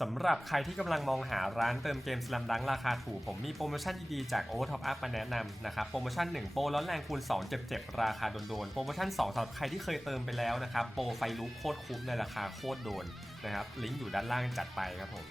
สำหรับใครที่กำลังมองหาร้านเติมเกมสลัมดังราคาถูก ผมมีโปรโมชั่นดีๆจาก o v e r Top Up มาแนะนำนะครับ โปรโมชั่น 1 โปรร้อนแรงคูณ 2 เจ็บๆ ราคาโดนๆ โปรโมชั่น 2สำหรับใครที่เคยเติมไปแล้วนะครับ โปรไฟลุกโคตรคุ้มในราคาโคตรโดนนะครับ ลิงก์อยู่ด้านล่างจัดไปครับผม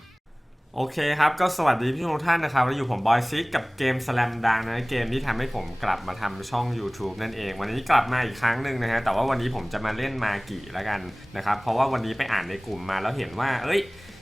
โอเคครับ ก็สวัสดีพี่ทุกท่านนะครับวันนี้อยู่ผมบอยซิกกับเกม Slam ดังนะเกมที่ทำให้ผมกลับมาทำช่อง YouTube นั่นเอง วันนี้กลับมาอีกครั้งหนึ่งนะฮะ แต่ว่าวันนี้ผมจะมาเล่นมากิแล้วกันนะครับ เพราะว่าวันนี้ไปอ่านในกลุ่มมาแล้วเห็นว่า เอ้ย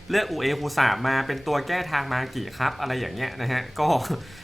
เลือกอูเอคูสามาเป็นตัวแก้ทางมากิครับอะไรอย่างเงี้ยนะฮะก็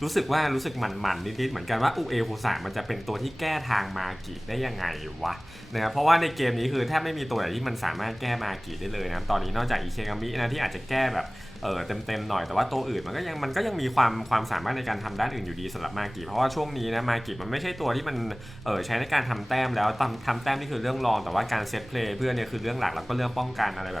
รู้สึกว่ารู้สึกหมันๆนิดๆเหมือนกันว่าอูเอคูสามันจะเป็นตัวที่แก้ทางมากิได้ยังไงวะนะครับเพราะว่าในเกมนี้คือแทบไม่มีตัวไหนที่มันสามารถแก้มากิได้เลยนะตอนนี้นอกจากอิเคกามินะที่อาจจะแก้แบบ เออเต็มๆหน่อยแต่ว่าตัวอื่นมันก็ยังมันก็ยังมีความความสามารถในการทำด้านอื่นอยู่ดีสำหรับมากิเพราะว่าช่วงนี้นะมากิมันไม่ใช่ตัวที่มันเออใช้ในการทำแต้มแล้วทำทำแต้มนี่คือเรื่องรอง แต่ว่าการเซตเพลย์เพื่อนเนี่ยคือเรื่องหลักแล้วก็เรื่องป้องกันอะไรแบ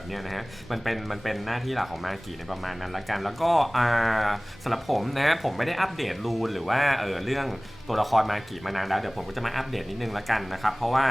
บเนี้ยนะฮะมันเป็นมันเป็นหน้าที่หลักของมากิในประมาณนั้นละกัน แล้วก็อ่าสำหรับผมนะผมไม่ได้อัปเดตรูนหรือว่าเออเรื่องตัวละครมากิมานานแล้วเดี๋ยวผมก็จะมาอัปเดตนิดนึงละกันนะครับเพราะว่า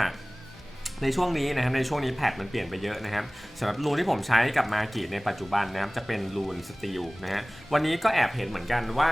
ในช่วงนี้นะครับในช่วงนี้แพดมันเปลี่ยนไปเยอะนะครับสำหรับรูนที่ผมใช้กับมากิในปัจจุบันนะครับจะเป็นรูนสตีลนะฮะวันนี้ก็แอบเห็นเหมือนกันว่า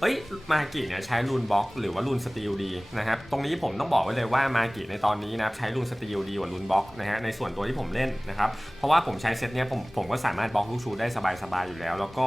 เอ้ยมากิเนี่ยใช้รูนบล็อกหรือว่ารูนสตีลดีนะครับตรงนี้ผมต้องบอกไว้เลยว่ามากิในตอนนี้นะครับใช้รูนสตีลดีกว่ารูนบล็อกนะฮะในส่วนตัวที่ผมเล่นนะครับเพราะว่าผมใช้เซตเนี้ยผมผมก็สามารถบล็อกลูกชูได้สบายๆอยู่แล้ว แล้วก็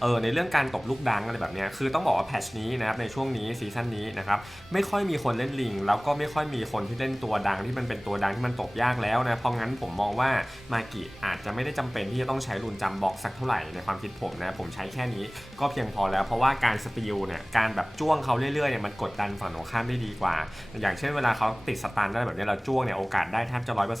เออในเรื่องการตบลูกดังอะไรแบบเนี้ยคือต้องบอกว่าแพทชนี้นะครับในช่วงนี้ซีซั่นนี้นะครับไม่ค่อยมีคนเล่นลิง แล้วก็ไม่ค่อยมีคนที่เล่นตัวดังที่มันเป็นตัวดังที่มันตบยากแล้วนะเพราะงั้นผมมองว่ามากิอาจจะไม่ได้จำเป็นที่จะต้องใช้รุนจำบล็อกสักเท่าไหร่ในความคิดผมนะผมใช้แค่นี้ก็เพียงพอแล้วเพราะว่าการสติลเนี่ยการแบบจ้วงเขาเรื่อยๆเนี่ยมันกดดันฝั่งตรงข้ามได้ดีกว่า อย่างเช่นเวลาเขาติดสตันได้แบบนี้เราจ้วงเนี่ยโอกาสได้แทบจะร้อยเปอร์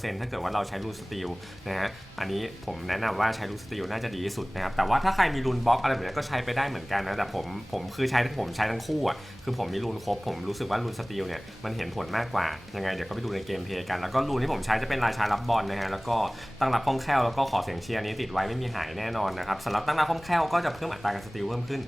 เซ็นต์ถ้าเกิดว่าเราใช้รูนสติลนะฮะอันนี้ผมแนะนำว่าใช้รูนสติลน่าจะดีที่สุดนะครับแต่ว่าถ้าใครมีรูนบล็อกอะไรแบบนี้ก็ใช้ไปได้เหมือนกันนะแต่ผมผมคือใช้ผมใช้ทั้งคู่อะคือผมมีรูนครบผมรู้สึกว่ารูนสตีลเนี่ยมันเห็นผลมากกว่ายังไงเดี๋ยวก็ไปดูในเกมเพย์กัน แล้วก็รูนที่ผมใช้จะเป็นราชารับบอลนะฮะแล้วก็ตั้งรับคล่องแคล่วแล้วก็ขอเสียงเชียร์นี้ติดไว้ไม่มีหายแน่นอนนะครับสำหรับตั้งรับคล่องแคล่วก็จะเพิ่มอัตราการสตีลเพิ่มขึ้น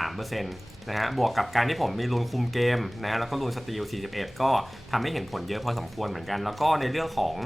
3%นะฮะบวกกับการที่ผมมีรูนคุมเกมนะฮะแล้วก็รูนสตีล 41 ก็ทำให้เห็นผลเยอะพอสมควรเหมือนกัน แล้วก็ในเรื่องของ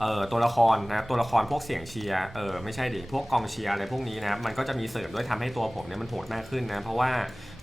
เอ่อตัวละครนะตัวละครพวกเสียงเชียร์เออไม่ใช่ดิพวกกองเชียร์อะไรพวกนี้นะมันก็จะมีเสริมด้วยทำให้ตัวผมเนี่ยมันโหดมากขึ้นนะเพราะว่า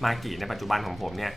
มากิในปัจจุบันของผมเนี่ย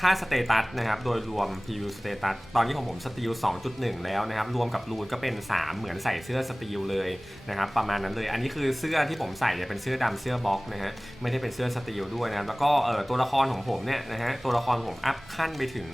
ค่าสเตตัสนะครับโดยรวม PU สเตตัสตอนนี้ของผมสตีล2.1 แล้วนะครับ รวมกับรูนก็เป็น 3 เหมือนใส่เสื้อสตีลเลยนะครับ ประมาณนั้นเลย อันนี้คือเสื้อที่ผมใส่เนี่ยเป็นเสื้อดำเสื้อบล็อกนะฮะไม่ได้เป็นเสื้อสตีลด้วยนะครับ แล้วก็ตัวละครของผมเนี่ยนะฮะตัวละครผมอัพขั้นไปถึง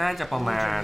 น่าจะประมาณ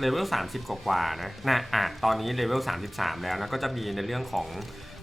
เลเวล30 กว่าๆนะนะอะตอนนี้เลเวล33 แล้วนะก็จะมีในเรื่องของ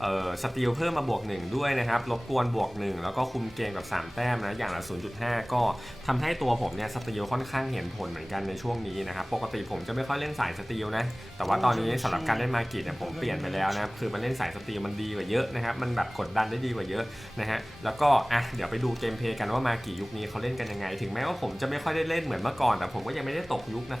เอ่อสตีลเพิ่มมาบวก 1 ด้วยนะครับรบกวนบวก 1 แล้วก็คุมเกมกับ 3 แต้มนะอย่างละ 0.5 ก็ทำให้ตัวผมเนี่ยสตีลค่อนข้างเห็นผลเหมือนกันในช่วงนี้นะครับปกติผมจะไม่ค่อยเล่นสายสตีลนะแต่ว่าตอนนี้สำหรับการเล่นมากิเนี่ยผมเปลี่ยนไปแล้วนะครับคือมันเล่นสายสตีลมันดีกว่าเยอะนะครับมันแบบกดดันได้ดีกว่าเยอะนะฮะแล้วก็อะเดี๋ยวไปดูเกมเพลย์กันว่ามากี่ยุคนี้เขาเล่นกันยังไง ถึงแม้ว่าผมจะไม่ค่อยได้เล่นเหมือนเมื่อก่อน แต่ผมก็ยังไม่ได้ตกยุคนะ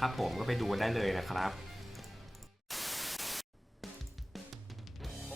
ครับผมก็ไปดูได้เลยนะครับ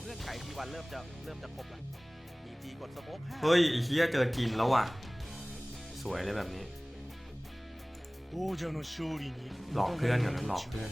เงื่อนไขทีวันเริ่มจะเริ่มจะครบแล้วมีทีกดสโมกห้าเฮ้ยไอ้เฮียเจอจีนแล้วว่ะ สวยเลยแบบนี้ หลอกเพื่อนอย่างนั้นหลอกเพื่อน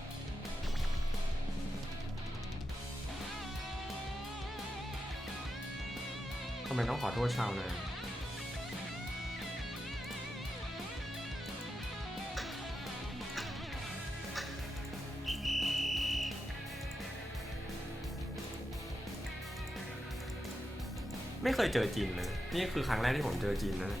เคยเจอจีนเลย นี่คือครั้งแรกที่ผมเจอจีนนะ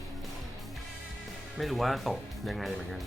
ไม่รู้ว่าตกยังไงเหมือนกัน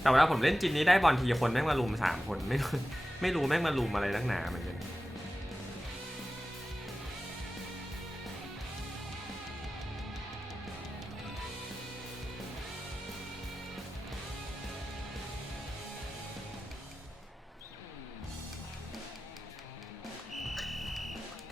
แต่เวลาผมเล่นจีนนี้ได้บอลทีคนแม่งมาลุมสามคนไม่รู้ไม่รู้แม่งมาลุมอะไรนักหนาเหมือนกัน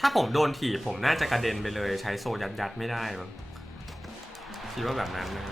ถ้าผมโดนถีบผมน่าจะกระเด็นไปเลยใช้โซยัดยัดไม่ได้มั้งคิดว่าแบบนั้นนะ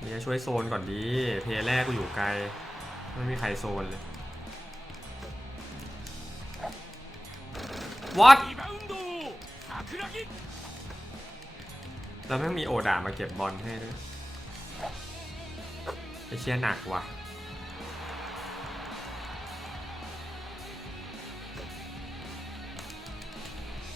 เนี่ยช่วยโซนก่อนดีเพลแรกกูอยู่ไกล ไม่มีใครโซนเลยวอตแล้วแม่งมีโอดามาเก็บบอลให้ด้วยไอเชี่ยหนักว่ะ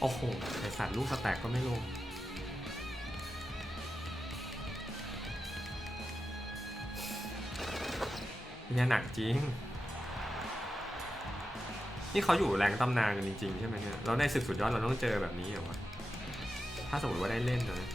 โอ้โหไอสัตว์ลูกสแต็กก็ไม่ลง เนี่ยหนักจริง นี่เขาอยู่แรงตำนานกันจริงๆใช่ไหมเนี่ยเราในศึกสุดยอดเราต้องเจอแบบนี้เหรอวะ ถ้าสมมติว่าได้เล่นนะ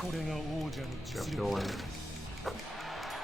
これが王者の เกือบ 実 โด 力 น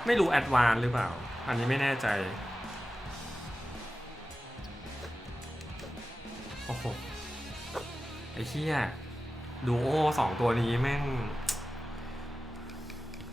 ไม่รู้แอดวานหรือเปล่า อันนี้ไม่แน่ใจ โอ้โห ไอ้เชี่ยดูโอสองตัวนี้แม่ง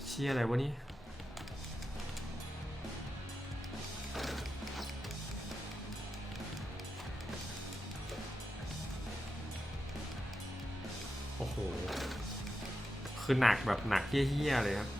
เชี่ยอะไรวะนี่ โ คือหนักแบบหนักเฮี้ยๆเลยครับ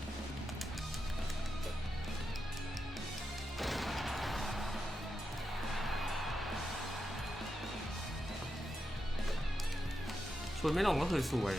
ชวนไม่ลงก็คือซวย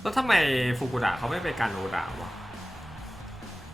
แล้วทำไมฟูกุดะเขาไม่ไปกันโอดาวะ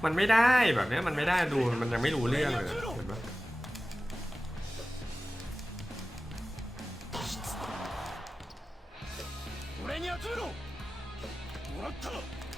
มันไม่ได้แบบนี้มันไม่ได้ดูมันยังไม่รู้เรื่องเลยเห็นปะ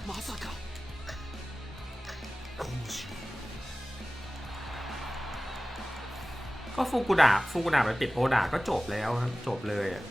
まさか面白い ก็ฟูกุดะฟูกุดะไปปิดโอดาก็จบแล้วครับจบเลยอะ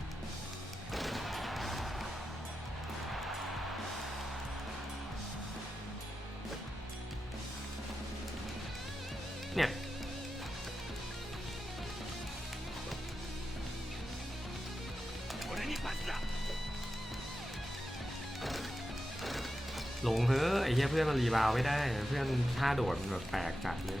บาวด์ไม่ได้ เพื่อนท่าโดดมันแบบแปลกจัดเลย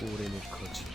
俺の勝ちだ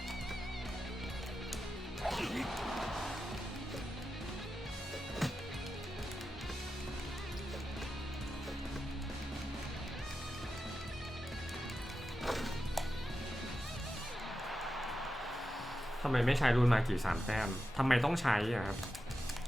ทำไมไม่ใช้รุนมากี่สามแต้ม ทำไมต้องใช้อะครับ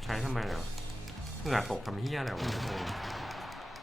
ใช้ทำไมอ่ะเหงื่อตกทำเฮี้ยอะไรวะโอ้โห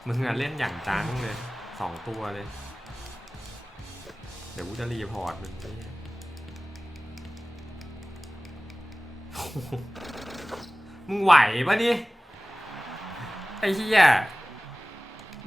มึงเหงื่อเล่นอย่างจังเลยสองตัวเลย เดี๋ยวกูจะรีพอร์ตมึงไอ้เหี้ยมึงไหวปะนี่ไอ้เฮี้ย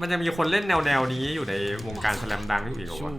มันจะมีคนเล่นแนวแนวนี้อยู่ในวงการสแลมดังอยู่อีกเหรอวะ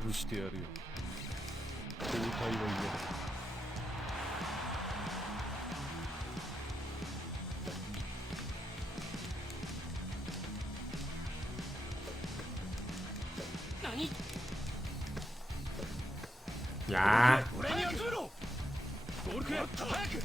にい。や俺に集めろゴールクやった早く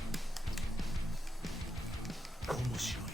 面白い。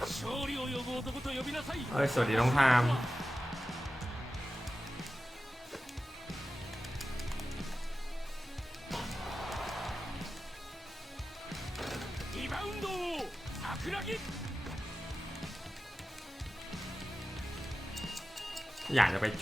勝利を呼ぶ男と呼びなさい。おい。それロンファーム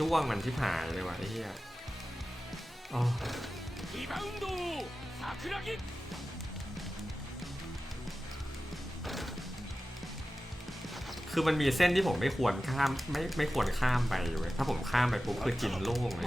จ้วงมันที่ผ่านเลยวะไอ้เหี้ยคือมันมีเส้นที่ผมไม่ควรข้ามไม่ไม่ควรข้ามไปเลยถ้าผมข้ามไปปุ๊บคือจินโล่งเลย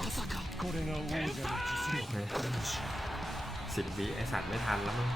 สิบวิไอสัตว์ไม่ทันแล้วมั้ง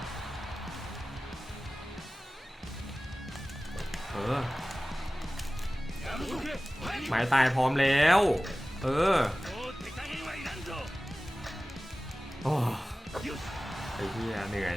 เออ หมายตายพร้อมแล้ว เออโอ้ไอ้เหี้ยเหนื่อย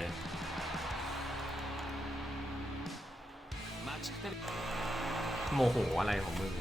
โมโหอะไรของมึง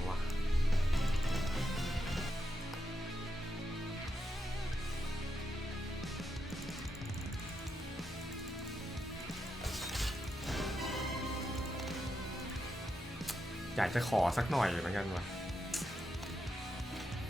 อยากจะขอสักหน่อยเหมือนกันวะ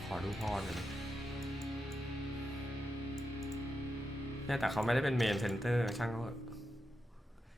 ขอดูพรหน่อยเนี่ยแต่เขาไม่ได้เป็นเมนเซนเตอร์ช่างเขา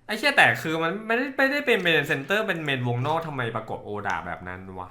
ไอ้เชี่ยแต่คือมันไม่ได้ไม่ได้เป็นเมนเซนเตอร์เป็นเมนวงนอกทำไมประกบโอดาแบบนั้นวะ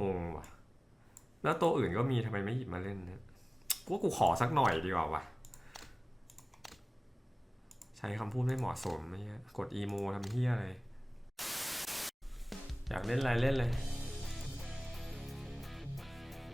งงวะแล้วตัวอื่นก็มีทำไมไม่หยิบมาเล่นเนี่ยกูว่ากูขอสักหน่อยดีกว่าวะใช้คำพูดไม่เหมาะสมไอ้เหี้ยกดอีโมทำเฮี้ยอะไร อยากเล่นอะไรเล่นเลย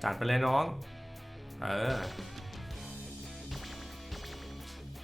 จัดไปเลยน้อง เออ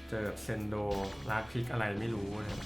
เจอเซนโดลากพิกอะไรไม่รู้นะ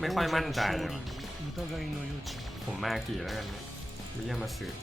ไม่ค่อยมั่นใจเลยผมมากี่แล้วกันวิยามาสืบ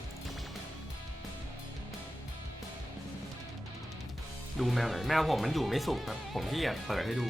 ดูแมวหน่อยแมวผมมันอยู่ไม่สุกครับ ผมที่อยากเปิดให้ดู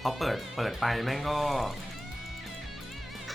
พอเปิดเปิดไปแม่งก็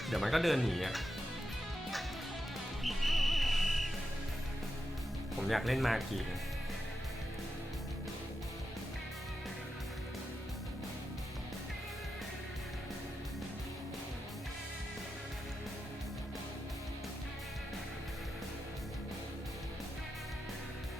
เดี๋ยวมันก็เดินหนีอะ ผมอยากเล่นมากี่นะ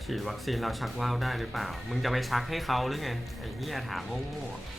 ฉีดวัคซีนเราชักว่าวได้หรือเปล่า มึงจะไปชักให้เขาหรือไง ไอ้เหี้ยถามโง่ๆ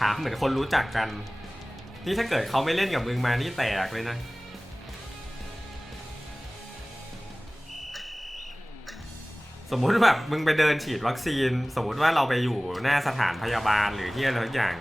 ถามเหมือนคนรู้จักกัน นี่ถ้าเกิดเขาไม่เล่นกับมึงมานี่แตกเลยนะ สมมุติแบบมึงไปเดินฉีดวัคซีน สมมุติว่าเราไปอยู่หน้าสถานพยาบาลหรือที่อะไรทุกอย่าง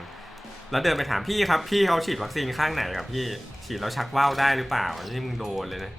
แล้วเดินไปถามพี่ครับ พี่เขาฉีดวัคซีนข้างไหนครับพี่ฉีดแล้วชักว่าวได้หรือเปล่า นี่มึงโดนเลยนะ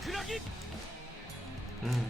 桜木อืม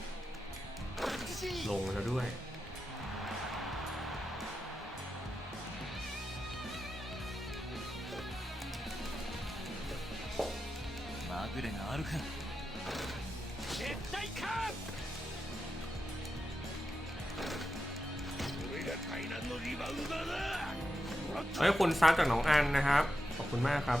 เฮ้ยคุณซัดจากน้องอันนะครับ ขอบคุณมากครับ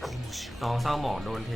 面白い น้องเศร้าหมองโดนเท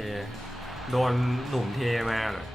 โดนหนุ่มเทมาเลย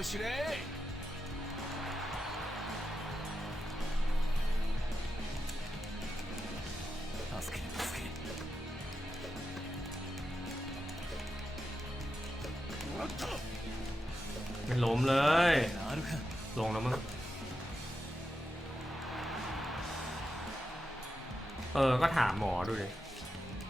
面白い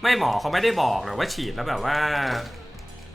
ไม่หมอเขาไม่ได้บอกหรอกว่าฉีดแล้วแบบว่า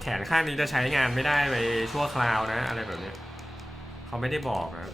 แขนข้างนี้จะใช้งานไม่ได้ไปชั่วคราวนะ อะไรแบบเนี้ยเขาไม่ได้บอกนะ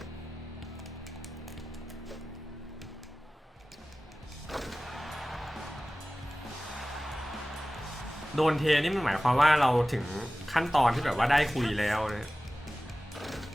โดนเทนี่มันหมายความว่าเราถึงขั้นตอนที่แบบว่าได้คุยแล้วนะ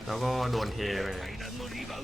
แล้วก็โดนเทไป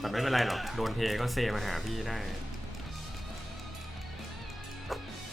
แต่ไม่เป็นไรหรอก โดนเทก็เซมาหาพี่ได้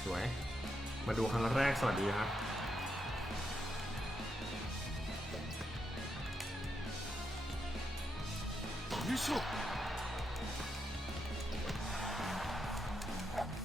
สวย มาดูครั้งแรกสวัสดีครับ 優勝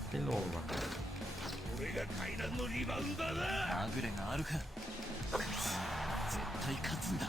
ไม่ลงว่ะ 俺が階段のリバウンダーだまぐれがあるか絶対勝つんだ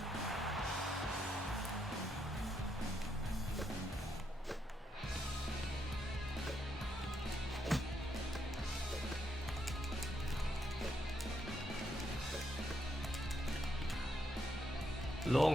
ลง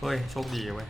เฮ้ย โชคดีเว้ย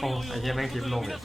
โอ้ไอ้เหี้ยแม่งคลิปลงเลย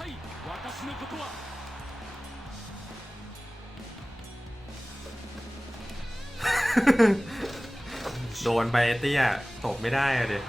โดนไปเตี้ยตกไม่ได้อะเด็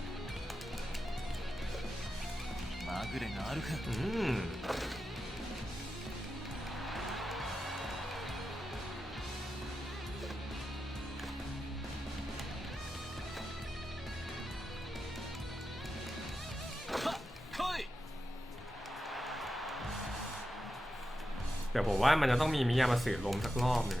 ว่ามันจะต้องมีมิยามาสื่อลมสักรอบหนึง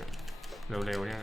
เร็วๆเนี่ย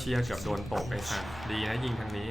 เชียร์เกือบโดนตกไอ้สัดีนะยิงทางนี้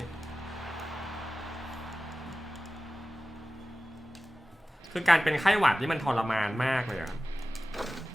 คือการเป็นไข้หวัดนี่มันทรมานมากเลยครับ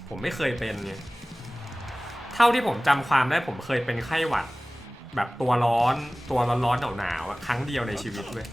ผมไม่เคยเป็นเนี่ยเท่าที่ผมจำความได้ผมเคยเป็นไข้หวัด แบบตัวร้อนตัวร้อนๆหนาวๆครั้งเดียวในชีวิตเลย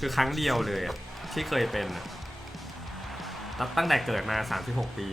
คือครั้งเดียวเลยที่เคยเป็นตั้งแต่เกิดมา 36 ปี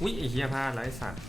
อุ้ยไอเฮียพลาดไรสัตว์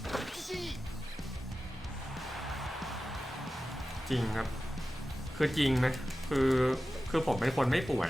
จริงครับ คือจริงนะ คือคือผมเป็นคนไม่ป่วย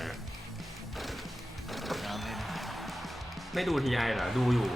ไม่ดูทีไอเหรอ ดูอยู่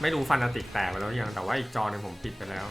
ไม่ดูฟันติกแตกไปแล้วยัง แต่ว่าอีกจอหนึงผมปิดไปแล้ว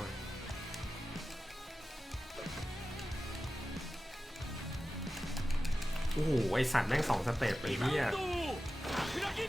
โอ้โห ไอสัตว์แม่งสองสเต็ปไปเหี้ย リバウンド桜木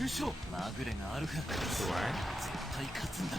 優勝まぐれがあるか สวย 絶対勝つんだ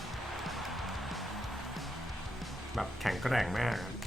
แบบแข็งแกร่งมากอะ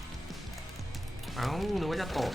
เอ้าหนูว่าจะตก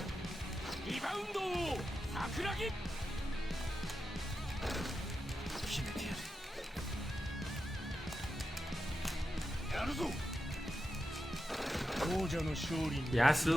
ยาสุ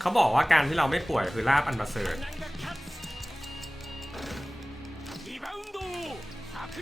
เขาบอกว่าการที่เราไม่ป่วยคือลาบอันประเสริฐ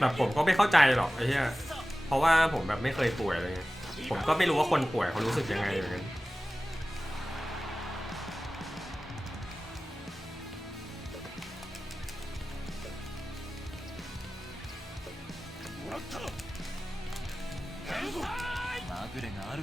แบบผมก็ไม่เข้าใจหรอกไอ้เนี่ยเพราะว่าผมแบบไม่เคยป่วยเลยไง ผมก็ไม่รู้ว่าคนป่วยเขารู้สึกยังไงเหมือนกัน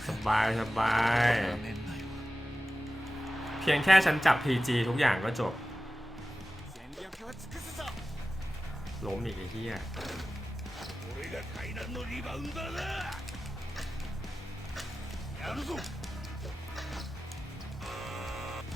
สบายสบาย เพียงแค่ฉันจับ PG ทุกอย่างก็จบ ล้มอีกไอ้เหี้ย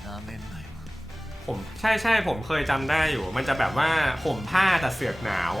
なめんなよ ผมใช่ใช่ผมเคยจำได้อยู่ มันจะแบบว่าห่มผ้าแต่เสือกหนาว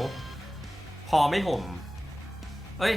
พอไม่ห่ม เอ้ย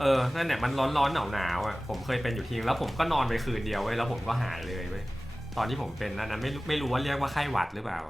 เออ นั่นเนี่ยมันร้อนร้อนหนาวหนาวๆอ่ะ ผมเคยเป็นอยู่ทีนึงแล้วผมก็นอนไปคืนเดียวเว้ย แล้วผมก็หายเลยเว้ย ตอนที่ผมเป็นนั้นนะไม่รู้ไม่รู้ว่าเรียกว่าไข้หวัดหรือเปล่า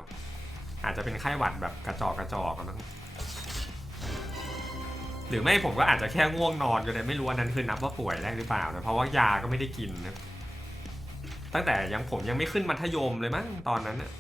อาจจะเป็นไข้หวัดแบบกระจอกกระจอกอะมั้ง หรือไม่ผมก็อาจจะแค่ง่วงนอนก็ได้ไม่รู้ว่านั้นคือนับว่าป่วยแรกหรือเปล่านะเพราะว่ายาก็ไม่ได้กินนะตั้งแต่ยังผมยังไม่ขึ้นมัธยมเลยมั้งตอนนั้นเนี่ย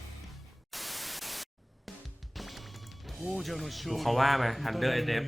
ดูเขาว่าไหมฮันเดอร์เอเดฟ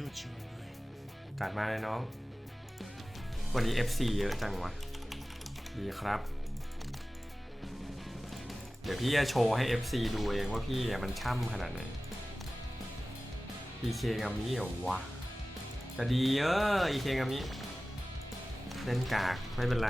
จัดมาเลยน้อง วันนี้ FC เยอะจังวะ ดีครับ เดี๋ยวพี่จะโชว์ให้ FC ดูเองว่าพี่มันช่ำขนาดไหนพี PK กามิเหรอวะ จะดีเออ EK งามิเล่นกากไม่เป็นไร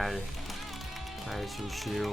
ไปชิว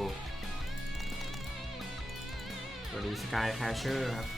ๆสวัสดีสกายแคชเชอร์ครับ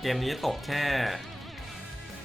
เกมนี้ตกแค่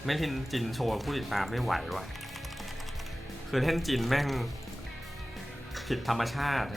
ไม่ทินจินโชว์ผู้ติดตามไม่ไหวว่ะ คือเล่นจินแม่ง ผิดธรรมชาติ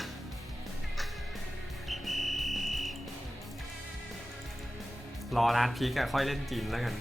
รอลาดพีกอะค่อยเล่นจินแล้วกัน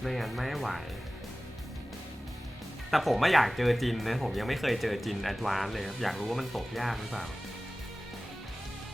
ไม่งั้นไม่ไหว แต่ผมไม่อยากเจอจินนะ ผมยังไม่เคยเจอจินแอดวานเลยครับ อยากรู้ว่ามันตกยากหรือเปล่า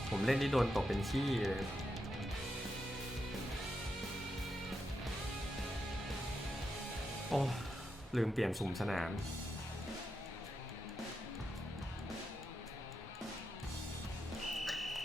ผมเล่นนี่โดนตกเป็นขี้เลยโอ้ลืมเปลี่ยนสุ่มสนาม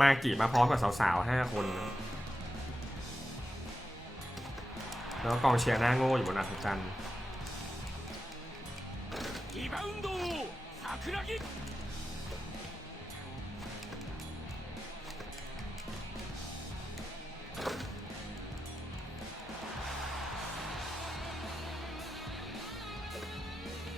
มากี่มาพร้อมกับสาวๆห้าคนนะ แล้วกองเชียร์หน้าโง่อยู่บนอัศจรรย์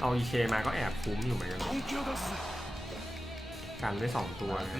เอาอีเคมาก็แอบคุ้มอยู่เหมือนกัน กันได้สองตัวนะ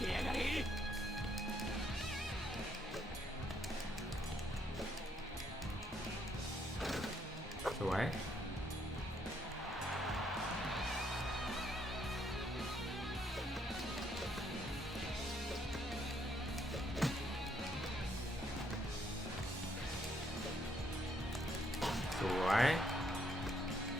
きやがれ。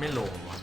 ไม่ลงวะ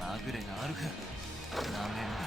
まぐれがあるかなめんな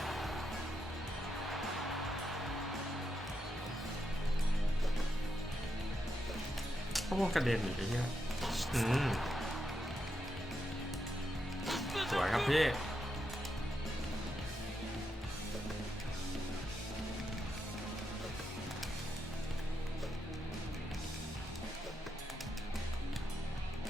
เพราะว่ากระเด็นอีกไอ้เหี้ยอืมสวยครับพี่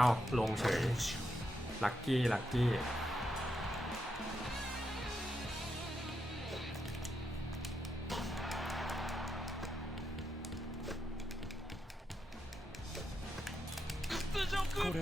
เอาลงเฉย ลักกี้ ลักกี้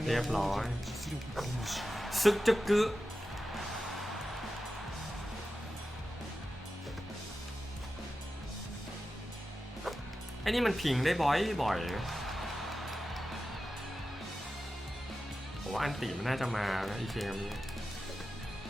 เรียบร้อยซึกจะกึไอ้นี่มันพิงได้บ่อยบ่อย ว่าอันติมันน่าจะมานะอีเคกับนี้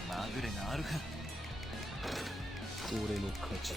まぐれがあるか俺の勝ちだ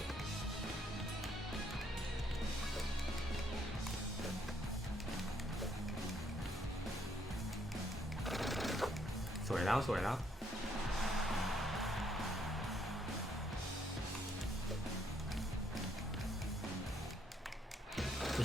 สวยแล้วสวยแล้ว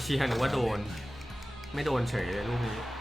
เชียร์นึกว่าโดน ไม่โดนเฉยเลยลูกนี้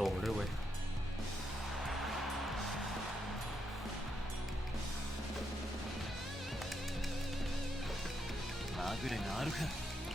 ลงด้วยเว้ย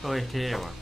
เฮ้ยเท่ว่ะ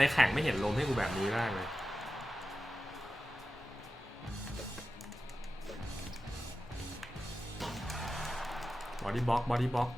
ในแข่งไม่เห็นลมให้กูแบบนี้ได้เลยบอดี้บล็อกบอดี้บล็อก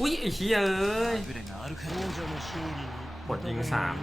อุ้ยไอ้เชี่ยเอ้ยกดยิงสาม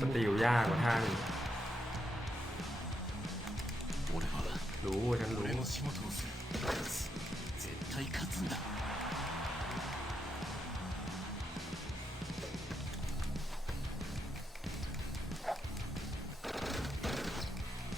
สติวยากกว่าท่านรู้ฉันรู้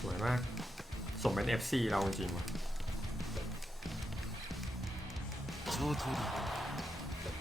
สวยมาก สมเป็น FC เราจริงว่ะ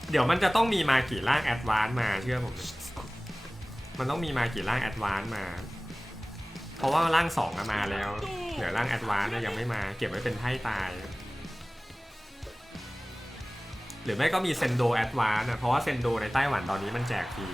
เดี๋ยวมันจะต้องมีมากี่ร่างแอดวานมาเชื่อผม มันต้องมีมากี่ร่างแอดวานมา เพราะว่าร่างสองมาแล้ว เหลือร่างแอดวานยังไม่มา เก็บไว้เป็นไพ่ตาย หรือไม่ก็มีเซนโดแอดวานนะเพราะว่าเซนโดในไต้หวันตอนนี้มันแจกฟรี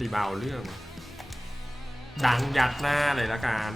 รีบาวเรื่อง ดังยัดหน้าเลยละกัน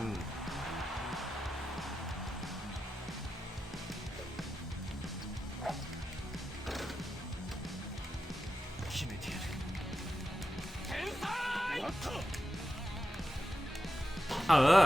เออ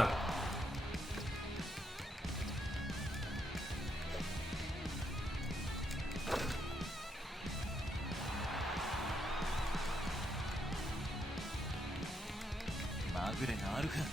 มาเกรนารุคั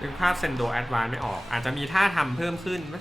นึกภาพเซนโดแอดวานไม่ออก อาจจะมีท่าทำเพิ่มขึ้นไหม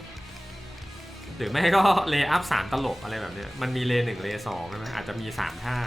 หรือไม่ก็เลอัพสามตลบอะไรแบบเนี้ยมันมีเลหนึ่งเลสองใช่ไหมอาจจะมีสามท่า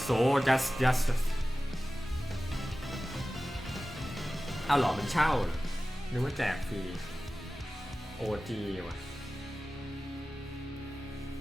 โซจัสจัสเอาหรอมันเช่าหรอนึกว่าแจกฟรีโอจีว่ะ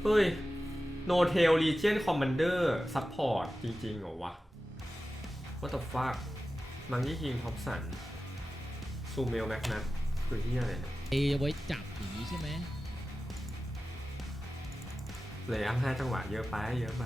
เฮ้ย โนเทลลีเจียนคอมมานเดอร์ซัพพอร์ตจริงๆเหรอวะ What the fuck มังยี่คิงท็อปสันซูเมลแม็กนัทคือที่อะไรเนี่ยเอไว้จับผีใช่ไหมเลยอัพห้าจังหวะเยอะไปเยอะไป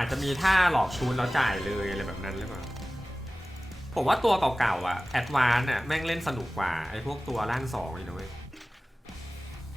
อาจจะมีท่าหลอกชูนแล้วจ่ายเลยอะไรแบบนั้นหรือเปล่าผมว่าตัวเก่าๆอะแอดวานอะแม่งเล่นสนุกกว่าไอ้พวกตัวร่างสองอีกนะเว้ย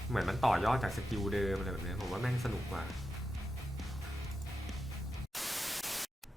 เหมือนมันต่อยอดจากสกิลเดิมอะไรแบบนี้ผมว่าแม่งสนุกกว่า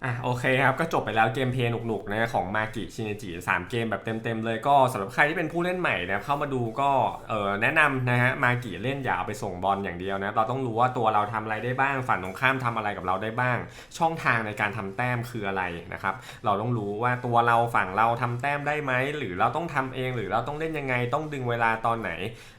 อะโอเคครับ ก็จบไปแล้วเกมเพลย์หนุกๆนะของมากิชินจิสามเกมแบบเต็มๆเลยก็สำหรับใครที่เป็นผู้เล่นใหม่นะเข้ามาดูก็เออแนะนำนะฮะมากิเล่นอย่าเอาไปส่งบอลอย่างเดียวนะเราต้องรู้ว่าตัวเราทำอะไรได้บ้างฝั่งตรงข้ามทำอะไรกับเราได้บ้าง ช่องทางในการทำแต้มคืออะไรนะครับเราต้องรู้ว่าตัวเราฝั่งเราทำแต้มได้ไหมหรือเราต้องทำเองหรือเราต้องเล่นยังไงต้องดึงเวลาตอนไหน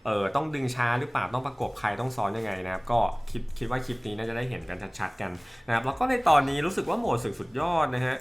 เออต้องดึงช้าหรือเปล่าต้องประกบใครต้องซ้อนยังไงนะครับ ก็คิดคิดว่าคลิปนี้น่าจะได้เห็นกันชัดๆกันนะครับแล้วก็ในตอนนี้รู้สึกว่าโหมดศึกสุดยอดนะฮะ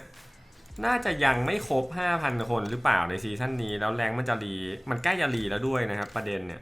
น่าจะยังไม่ครบ 5,000 คนหรือเปล่าในซีซั่นนี้ แล้วแรงมันจะรีมันใกล้จะรีแล้วด้วยนะครับประเด็นเนี่ย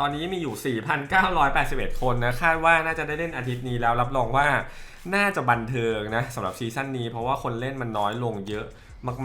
ตอนนี้มีอยู่ 4,981 คนนะ คาดว่าน่าจะได้เล่นอาทิตย์นี้แล้วรับรองว่าน่าจะบันเทิงนะสำหรับซีซั่นนี้เพราะว่าคนเล่นมันน้อยลงเยอะ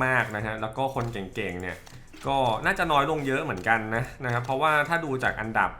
มากๆนะฮะแล้วก็คนเก่งๆเนี่ย ก็น่าจะน้อยลงเยอะเหมือนกันนะนะครับ เพราะว่าถ้าดูจากอันดับ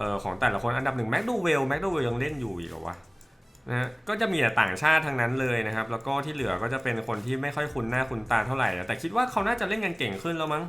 ออของแต่ละคนอันดับหนึ่งแม็กดูเวลแม็กดูเวลยังเล่นอยู่อีกเหรอวะนะก็จะมีแต่ต่างชาติทั้งนั้นเลยนะครับ แล้วก็ที่เหลือก็จะเป็นคนที่ไม่ค่อยคุ้นหน้าคุ้นตาเท่าไหร่แต่คิดว่าเขาน่าจะเล่นกันเก่งขึ้นแล้วมั้ง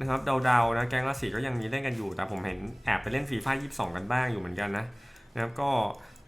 นะครับเดาๆนะแก๊งราศีก็ยังมีเล่นกันอยู่ แต่ผมเห็นแอบไปเล่นฟีฟ่า22กันบ้างอยู่เหมือนกันนะนะครับก็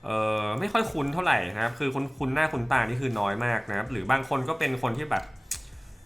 เออไม่ค่อยคุ้นเท่าไหร่นะครับคือคนคุ้นหน้าคุ้นตานี่คือน้อยมากนะครับหรือบางคนก็เป็นคนที่แบบ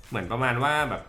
เหมือนประมาณว่าแบบ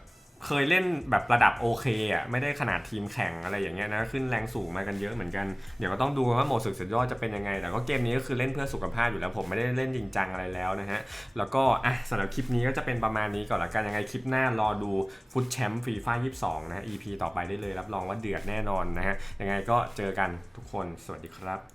เคยเล่นแบบระดับโอเคอะไม่ได้ขนาดทีมแข่งอะไรอย่างเงี้ยนะขึ้นแรงสูงมากันเยอะเหมือนกันเดี๋ยวก็ต้องดูว่าโหมดศึกสุดยอดจะเป็นยังไง แต่ก็เกมนี้ก็คือเล่นเพื่อสุขภาพอยู่แล้วผมไม่ได้เล่นจริงจังอะไรแล้วนะฮะแล้วก็อะสำหรับคลิปนี้ก็จะเป็นประมาณนี้ก่อนละกันยังไงคลิปหน้ารอดูฟุตแชมป์ฟีฟ่า22นะฮะ EP ต่อไปได้เลยรับรองว่าเดือดแน่นอนนะฮะยังไงก็เจอกันทุกคนสวัสดีครับ